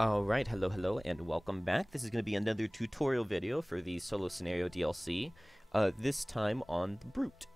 Alright, hello, hello, and welcome back. This is going to be another tutorial video for the Solo Scenario DLC, uh, this time on the Brute.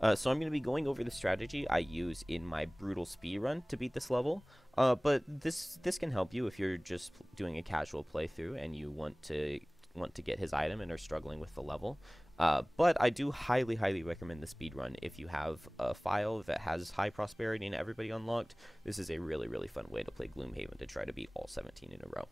Uh, so I'm going to be going over the strategy I use in my Brutal speedrun to beat this level, uh, but this this can help you if you're just doing a casual playthrough and you want to want to get his item and are struggling with the level. Uh, but I do highly, highly recommend the speedrun if you have a file that has high prosperity and everybody unlocked. This is a really, really fun way to play Gloomhaven to try to beat all 17 in a row.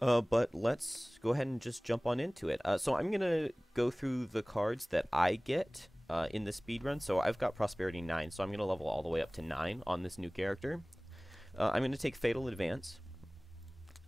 Uh, but let's go ahead and just jump on into it. Uh, so I'm going to go through the cards that I get uh, in the speedrun. So I've got Prosperity 9, so I'm going to level all the way up to 9 on this new character. Uh, I'm going to take Fatal Advance.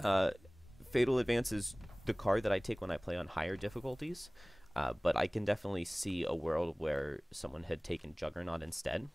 Uh, Fatal Advance is the card that I take when I play on higher difficulties, uh, but I can definitely see a world where someone had taken Juggernaut instead.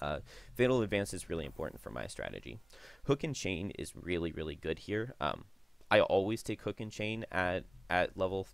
Uh, Fatal Advance is really important for my strategy. Hook and Chain is really, really good here. Um, I always take Hook and Chain at, at level,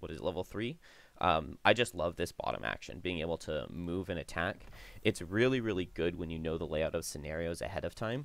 what is it, level 3. Um, I just love this bottom action, being able to move and attack. It's really, really good when you know the layout of scenarios ahead of time.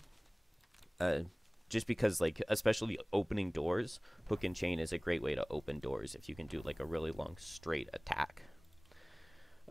Uh, just because like especially opening doors hook and chain is a great way to open doors if you can do like a really long straight attack.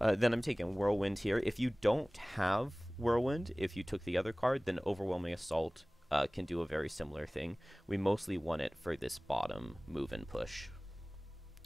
Uh, then i'm taking whirlwind here. If you don't have whirlwind if you took the other card then overwhelming assault uh, can do a very similar thing. We mostly want it for this bottom move and push.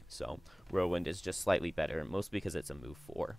So whirlwind is just slightly better mostly because it's a move 4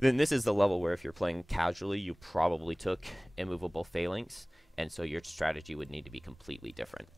then this is the level where if you're playing casually you probably took immovable phalanx and so your strategy would need to be completely different.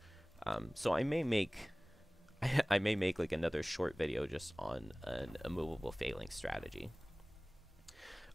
Um, so I may make I may make like another short video just on an immovable phalanx strategy.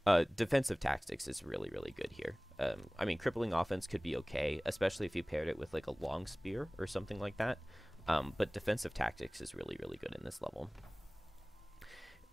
Uh, defensive tactics is really really good here. Um, I mean, crippling offense could be okay, especially if you paired it with like a long spear or something like that. Um, but defensive tactics is really really good in this level.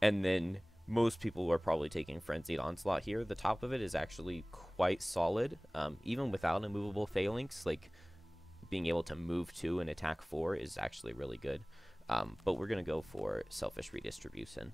And then most people are probably taking Frenzied Onslaught here. The top of it is actually quite solid. Um, even without immovable phalanx, like being able to move to and attack four is actually really good. Um, but we're going to go for Selfish Redistribution.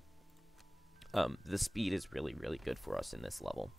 Um, the speed is really, really good for us in this level.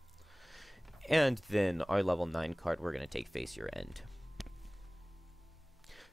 And then our level 9 card, we're going to take Face Your End.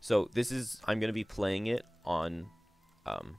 So this is, I'm going to be playing it on um,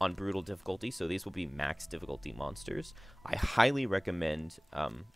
on brutal difficulty, so these will be max difficulty monsters. I highly recommend um,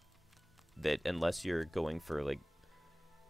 that unless you're going for like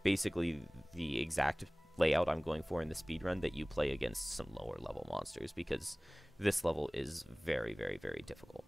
basically the exact layout I'm going for in the speedrun, that you play against some lower level monsters because this level is very, very, very difficult.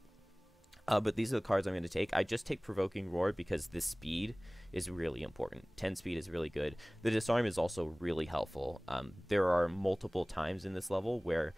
Uh, but these are the cards I'm going to take. I just take Provoking Roar because the speed is really important. 10 speed is really good. The disarm is also really helpful. Um, there are multiple times in this level where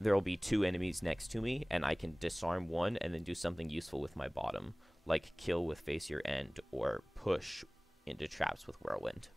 there will be two enemies next to me, and I can disarm one and then do something useful with my bottom, like kill with face your end or push into traps with whirlwind.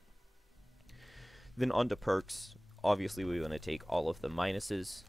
Then on to perks. Obviously, we want to take all of the minuses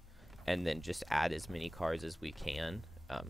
and then just add as many cards as we can um,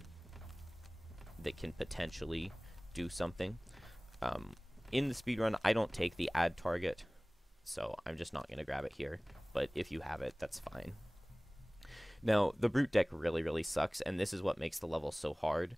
that can potentially do something. Um, in the speedrun, I don't take the add target, so I'm just not going to grab it here. But if you have it, that's fine. Now, the brute deck really, really sucks, and this is what makes the level so hard.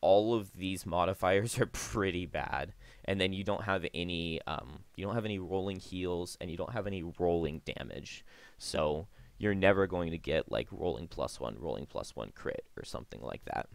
All of these modifiers are pretty bad, and then you don't have any, um, you don't have any rolling heals, and you don't have any rolling damage. So you're never going to get like rolling plus one, rolling plus one crit, or something like that.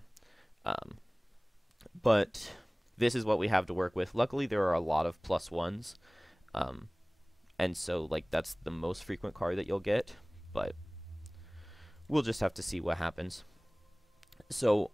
Um, but this is what we have to work with. Luckily, there are a lot of plus ones, um, and so like that's the most frequent card that you'll get. But we'll just have to see what happens. So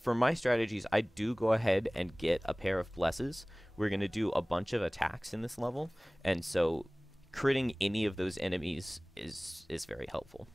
for my strategies, I do go ahead and get a pair of blesses. We're going to do a bunch of attacks in this level, and so critting any of those enemies is, is very helpful.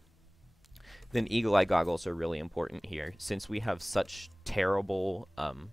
Then Eagle Eye Goggles are really important here, since we have such terrible, um,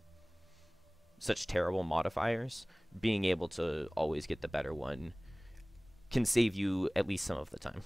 such terrible modifiers, being able to always get the better one can save you at least some of the time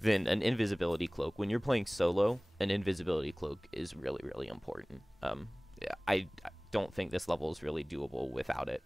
then an invisibility cloak. When you're playing solo, an invisibility cloak is really, really important. Um, I don't think this level is really doable without it.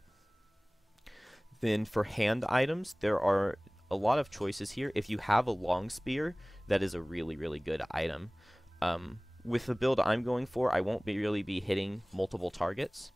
Then for hand items, there are a lot of choices here. If you have a long spear, that is a really, really good item. Um, with the build I'm going for, I won't be really be hitting multiple targets.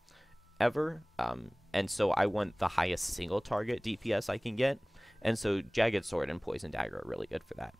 ever, um, and so I want the highest single target DPS I can get, and so Jagged Sword and Poison Dagger are really good for that.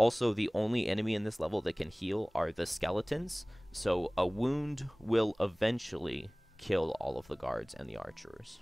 Also, the only enemy in this level that can heal are the skeletons, so a wound will eventually kill all of the guards and the archers.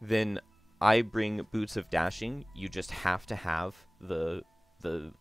Then I bring Boots of Dashing. You just have to have the the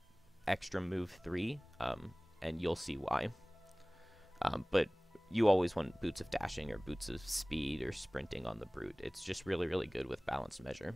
extra move 3, um, and you'll see why. Um, but you always want Boots of Dashing or Boots of Speed or Sprinting on the Brute. It's just really, really good with Balanced Measure.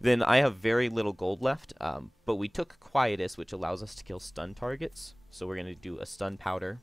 Then I have very little gold left, um, but we took Quietus, which allows us to kill stun targets. So we're going to do a stun powder.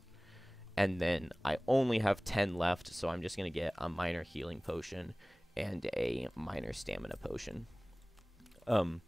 And then I only have 10 left, so I'm just going to get a minor healing potion and a minor stamina potion. Um,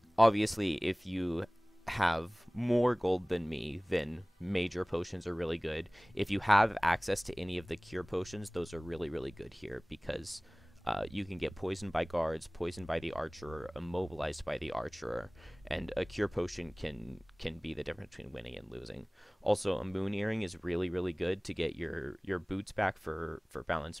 obviously, if you have more gold than me, then major potions are really good. If you have access to any of the cure potions, those are really, really good here because uh, you can get poisoned by guards, poisoned by the archer, immobilized by the archer, and a cure potion can can be the difference between winning and losing. Also, a moon earring is really really good to get your your boots back for for balance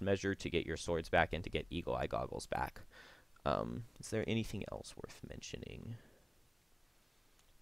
measure, to get your swords back, and to get eagle eye goggles back. Um, is there anything else worth mentioning?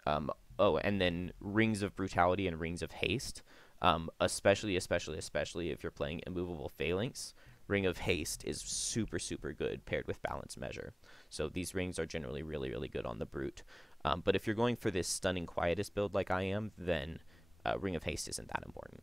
Um, oh, and then rings of brutality and rings of haste. Um, especially, especially, especially if you're playing immovable phalanx Ring of Haste is super, super good paired with Balance Measure. So these rings are generally really, really good on the Brute. Um, but if you're going for this Stunning Quietus build like I am, then uh, Ring of Haste isn't that important.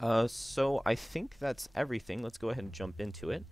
Uh, so I think that's everything. Let's go ahead and jump into it.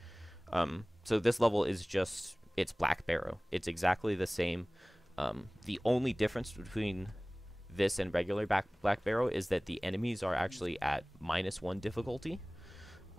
Um, so this level is just, it's Black Barrow. It's exactly the same. Um, the only difference between this and regular back Black Barrow is that the enemies are actually at minus one difficulty.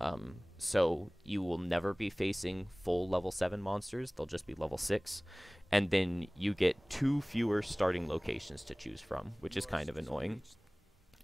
Um, so you will never be facing full level 7 monsters. They'll just be level 6. And then you get two fewer starting locations to choose from, which is kind of annoying.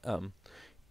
Um,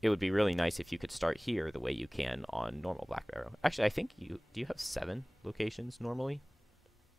it would be really nice if you could start here the way you can on normal Black Barrow. Actually, I think you... Do you have seven locations normally?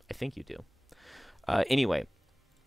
I think you do. Uh, anyway,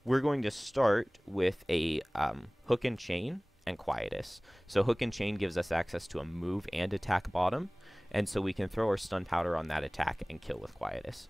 we're going to start with a um, hook and chain and quietus. So hook and chain gives us access to a move and attack bottom. And so we can throw our stun powder on that attack and kill with Quietus.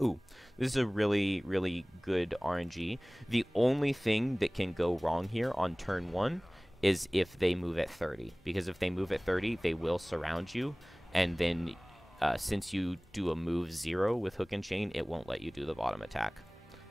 Ooh, this is a really, really good RNG. The only thing that can go wrong here on turn 1 is if they move at 30. Because if they move at 30, they will surround you. And then uh, since you do a move 0 with Hook and Chain, it won't let you do the bottom attack.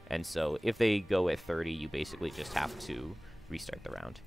And so if they go at 30, you basically just have to restart the round.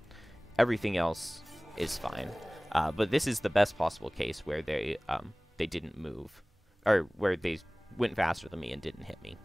Everything else is fine. Uh, but this is the best possible case where they um, they didn't move, or where they went faster than me and didn't hit me.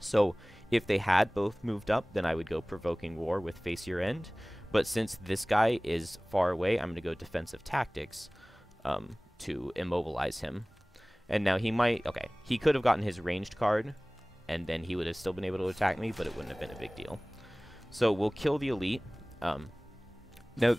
So if they had both moved up, then I would go Provoking Roar with Face Your End. But since this guy is far away, I'm going to go Defensive Tactics um, to immobilize him. And now he might... Okay, he could have gotten his ranged card, and then he would have still been able to attack me, but it wouldn't have been a big deal. So we'll kill the Elite. Um, now,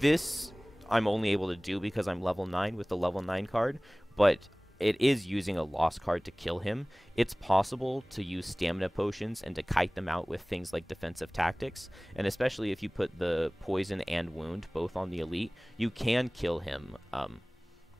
this I'm only able to do because I'm level 9 with the level 9 card, but it is using a lost card to kill him. It's possible to use stamina potions and to kite them out with things like defensive tactics, and especially if you put the poison and wound both on the elite, you can kill him um,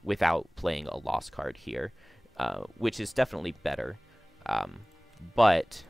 without playing a lost card here, uh, which is definitely better. Um, but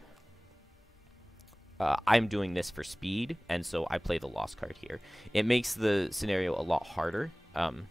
uh, I'm doing this for speed, and so I play the lost card here. It makes the scenario a lot harder. Um,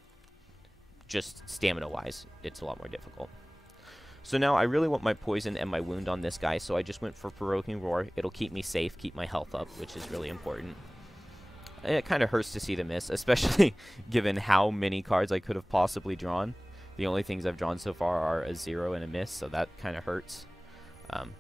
just stamina-wise, it's a lot more difficult. So now I really want my poison and my wound on this guy, so I just went for Provoking Roar. It'll keep me safe, keep my health up, which is really important. It kind of hurts to see the miss, especially given how many cards I could have possibly drawn. The only things I've drawn so far are a zero and a miss, so that kind of hurts. Um,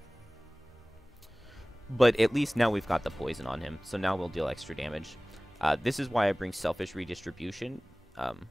but at least now we've got the poison on him, so now we'll deal extra damage. Uh, this is why I bring Selfish Redistribution. Um,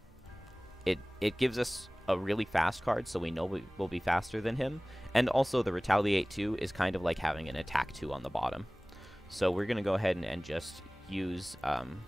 it, it gives us a really fast card, so we know we will be faster than him. And also, the Retaliate 2 is kind of like having an Attack 2 on the bottom. So we're going to go ahead and, and just use... Um,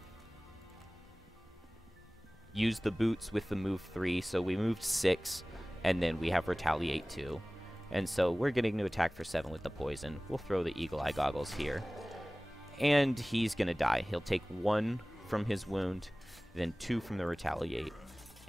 use the boots with the move 3, so we moved 6, and then we have Retaliate 2. And so we're getting to attack for 7 with the poison. We'll throw the Eagle Eye Goggles here. And he's going to die. He'll take 1 from his wound, then 2 from the Retaliate.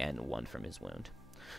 and 1 from his wound.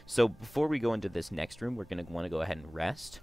So before we go into this next room, we're going to want to go ahead and rest.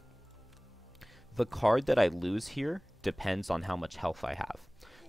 The card that I lose here depends on how much health I have.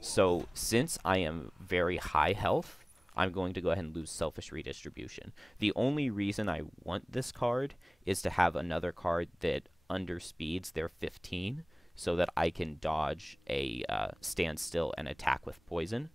So since I am very high health, I'm going to go ahead and lose Selfish Redistribution. The only reason I want this card is to have another card that underspeeds their 15 so that I can dodge a uh, standstill and attack with poison.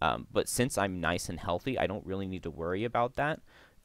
Um, but since I'm nice and healthy, I don't really need to worry about that.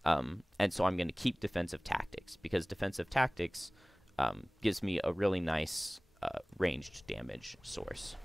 Um, and so I'm going to keep defensive tactics because defensive tactics um, gives me a really nice uh, ranged damage source.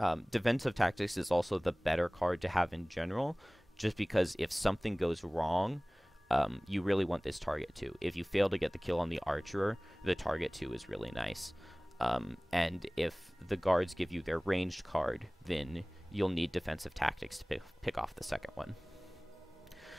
Um, defensive tactics is also the better card to have in general, just because if something goes wrong, um, you really want this target too. If you fail to get the kill on the archer, the target too is really nice. Um, and if the guards give you their ranged card, then you'll need defensive tactics to pick, pick off the second one.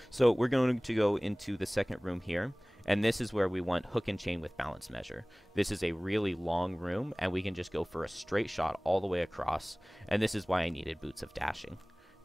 So we're going to go into the second room here, and this is where we want hook and chain with balance measure. This is a really long room, and we can just go for a straight shot all the way across, and this is why I needed Boots of Dashing.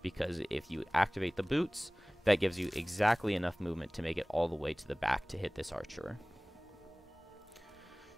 Because if you activate the boots, that gives you exactly enough movement to make it all the way to the back to hit this archer.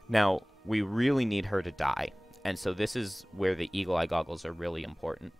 Now, we really need her to die, and so this is where the Eagle Eye Goggles are really important.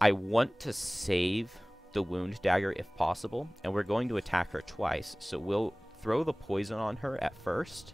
I want to save the Wound Dagger if possible, and we're going to attack her twice, so we'll throw the poison on her at first.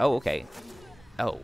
Oh, okay. Oh,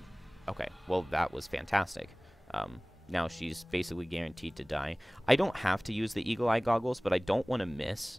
okay. Well, that was fantastic. Um, now she's basically guaranteed to die. I don't have to use the Eagle Eye Goggles, but I don't want to miss.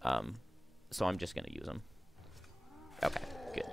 Um, so I'm just going to use them. Okay, good.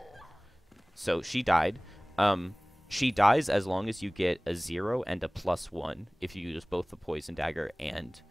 So she died. Um, she dies as long as you get a 0 and a plus 1 if you use both the Poison Dagger and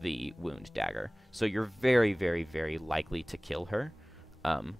the Wound Dagger. So you're very, very, very likely to kill her, um,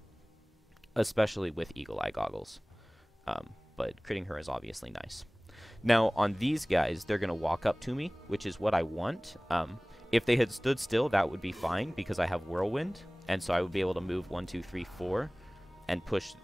especially with Eagle Eye Goggles. Um, but critting her is obviously nice. Now, on these guys, they're going to walk up to me, which is what I want. Um, if they had stood still, that would be fine, because I have Whirlwind, and so I would be able to move one, two, three, four, and push...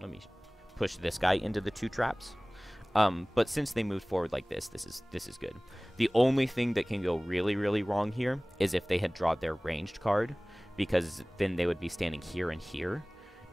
Let me push this guy into the two traps. Um, but since they moved forward like this, this is this is good. The only thing that can go really, really wrong here is if they had drawn their ranged card, because then they would be standing here and here,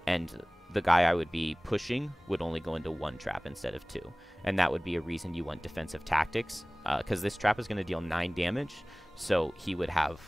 and the guy I would be pushing would only go into one trap instead of two. And that would be a reason you want defensive tactics, because uh, this trap is going to deal 9 damage, so he would have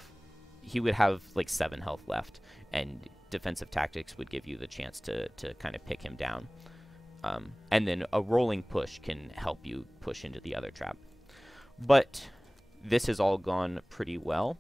he would have like 7 health left, and defensive tactics would give you the chance to, to kind of pick him down. Um, and then a rolling push can help you push into the other trap. But this has all gone pretty well.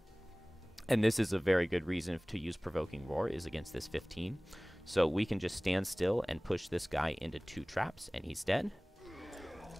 And this is a very good reason to use Provoking Roar is against this 15. So we can just stand still and push this guy into two traps, and he's dead.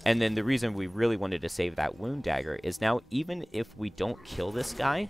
And then the reason we really wanted to save that Wound Dagger is now even if we don't kill this guy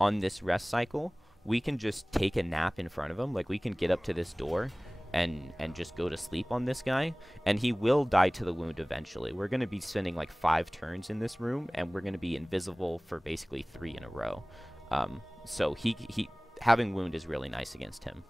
on this rest cycle, we can just take a nap in front of him. Like, we can get up to this door and and just go to sleep on this guy and he will die to the wound eventually we're going to be spending like five turns in this room and we're going to be invisible for basically three in a row um, so he he having wound is really nice against him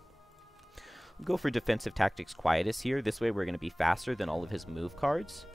go for Defensive Tactics Quietus here. This way we're going to be faster than all of his move cards.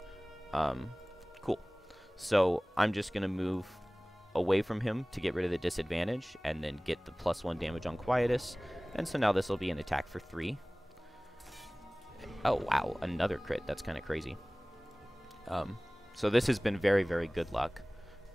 Um, cool. So I'm just going to move away from him to get rid of the disadvantage and then get the plus one damage on Quietus. And so now this will be an attack for three. Oh, wow. Another crit. That's kind of crazy. Um, so this has been very, very good luck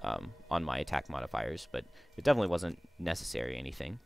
um, on my attack modifiers, but it definitely wasn't necessary anything.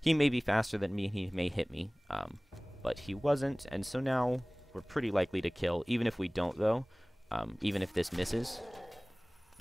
He may be faster than me, he may hit me, um, but he wasn't, and so now we're pretty likely to kill. Even if we don't, though, um, even if this misses,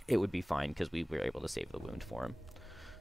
it would be fine because we were able to save the wound for him.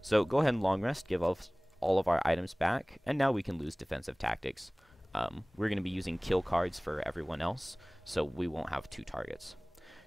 So go ahead and long rest, give off all of our items back, and now we can lose defensive tactics. Um, we're going to be using kill cards for everyone else, so we won't have two targets.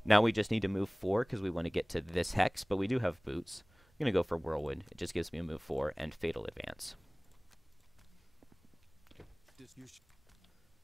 Now we just need to move four because we want to get to this hex, but we do have boots. I'm going to go for Whirlwind. It just gives me a move four and Fatal Advance.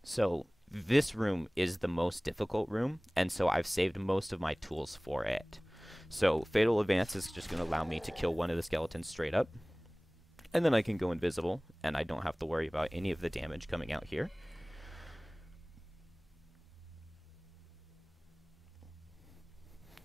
So this room is the most difficult room, and so I've saved most of my tools for it. So Fatal Advance is just going to allow me to kill one of the skeletons straight up. And then I can go invisible, and I don't have to worry about any of the damage coming out here.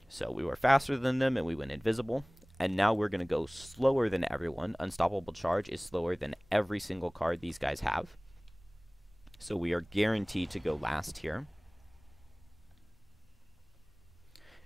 So we were faster than them, and we went invisible. and now we're going to go slower than everyone. Unstoppable Charge is slower than every single card these guys have. So we are guaranteed to go last here.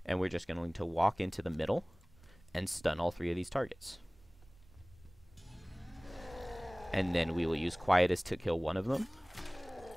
And we're just going to walk into the middle and stun all three of these targets. And then we will use Quietus to kill one of them.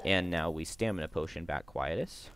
And now we Stamina Potion back Quietus.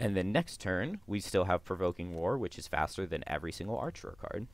And then next turn, we still have Provoking Roar, which is faster than every single Archer card.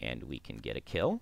And we can get a kill.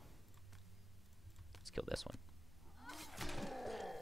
Let's kill this one.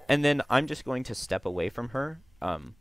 And then I'm just going to step away from her. Um,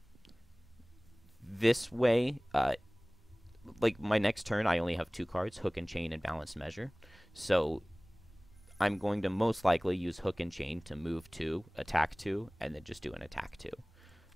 this way, uh, like my next turn, I only have two cards, Hook and Chain and Balanced Measure. So I'm going to most likely use Hook and Chain to move two, attack two, and then just do an attack two.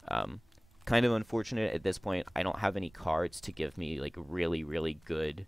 Um, kind of unfortunate at this point. I don't have any cards to give me like really, really good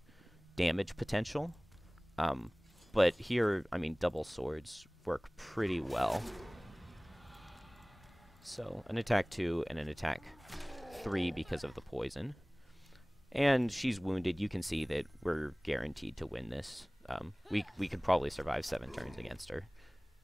damage potential. Um, but here, I mean, double swords work pretty well. So, an attack 2 and an attack 3 because of the poison. And she's wounded. You can see that we're guaranteed to win this. Um, we, we could probably survive 7 turns against her,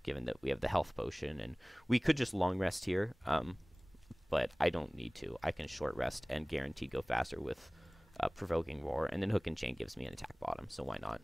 given that we have the health potion. And we could just long rest here, um, but I don't need to. I can short rest and guaranteed go faster with uh, Provoking Roar. And then Hook and Chain gives me an attack bottom, so why not?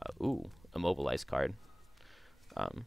Uh, ooh, Immobilize card. Um,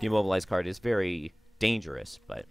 the Immobilize card is very dangerous, but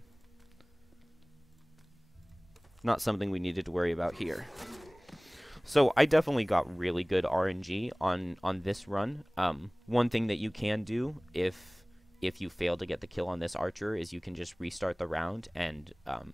not something we needed to worry about here. So I definitely got really good RNG on on this run. Um, one thing that you can do if if you fail to get the kill on this archer is you can just restart the round and um,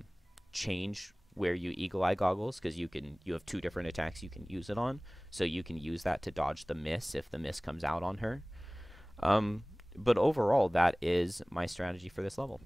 change where you eagle eye goggles because you can you have two different attacks you can use it on so you can use that to dodge the miss if the miss comes out on her um, but overall that is my strategy for this level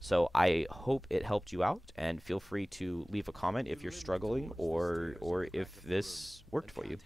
so I hope it helped you out and feel free to leave a comment if you're struggling or or if this worked for you.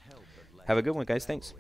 have a good one guys. thanks